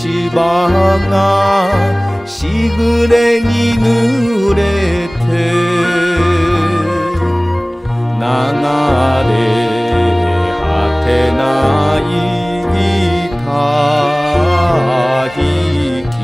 落葉がしぐれに濡れて流れ果てない歌き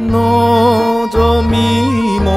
のぞみも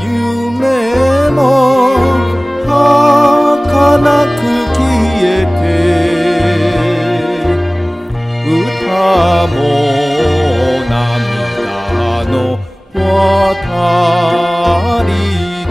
夢も儚く消えて歌も涙の渡り。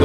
鳥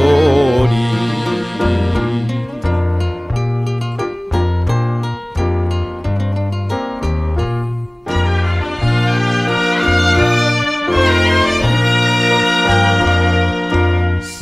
酒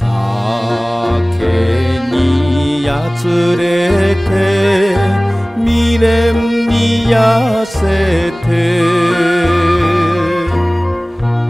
にやつれて痩せて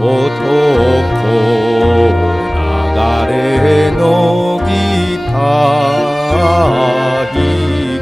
男流れのギター弾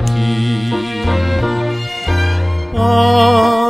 き。あ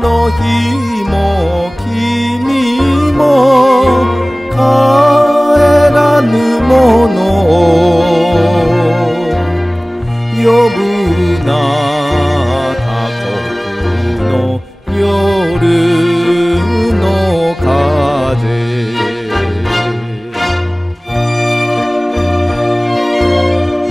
の日も君も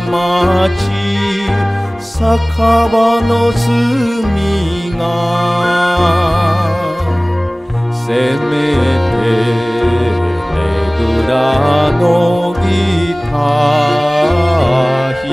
町酒場の隅がせめてねぐらのギター弾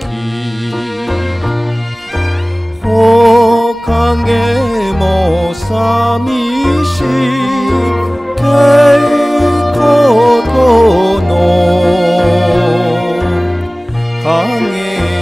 き。木陰も寂しい longing